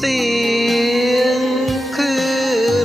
เสียงคลื่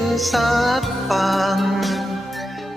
นซัดฟัง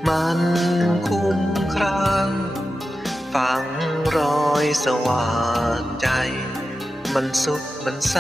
มันคุ้มครางฟังรอยสว่างใจ มันสุขมันใส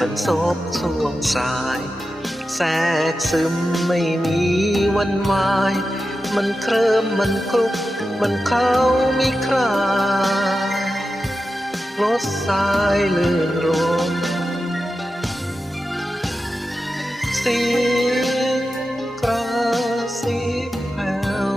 มันซบสวงสาย แทรกซึมไม่มีวันวาย มันเคลิ้มมันคลุก มันเข้ามีครารถสายลื่นรม สียงกระซิบแผ่ว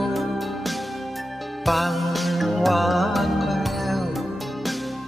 ฟังหวานแวว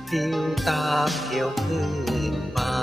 ผิวตามเกี่ยวพื้นมา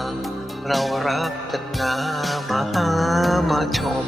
เรารักกันนามาหามาชม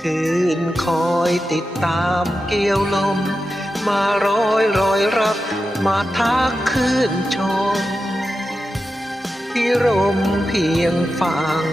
คืนคอยติดตามเกี่ยวลม มาร้อยรอยรัก มาทักคืนชมพิรมเพียงฟัง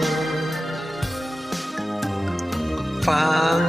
ฟัง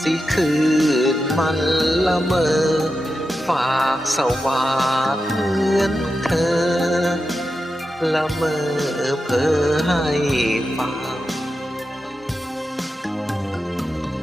สิคืนมันละเมอ ฝากสวาดเหมือนเธอ ละเมอเพอให้ฟัง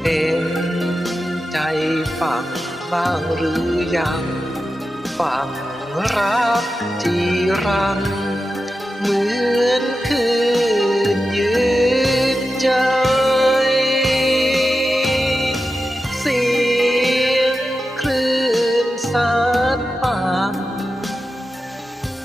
เห็นใจฟังบ้างหรือยังฟังรักจีรัง เหมือนคืน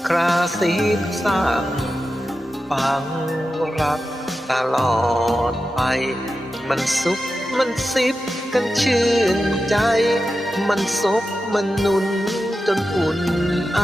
คราซิบสั่งฟังรักตลอดไป มันซุบมันซิบกันชื่นใจ มันซบมันนุนจนอุ่นไอ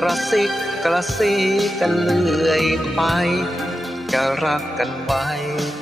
กระซิกกระซีกันเลื่อยไปจะรักกันไว้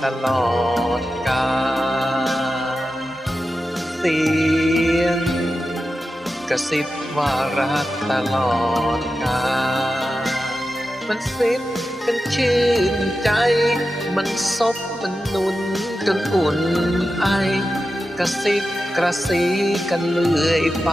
ตลอดกาลเสียงกระซิบ ว่ารักตลอดกาลมันซิบกันชื่นใจ มันซบมันนุนจนอุ่นไอกระซิบกระซีกันเลื่อยไป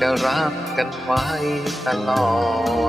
จะรักกันไว้ตลอ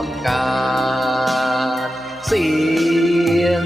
ดกาลเสียง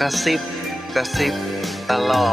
กระซิบกระซิบตลอ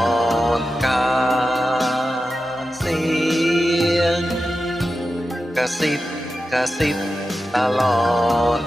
ดกาล ระซิบกระซิบตลอด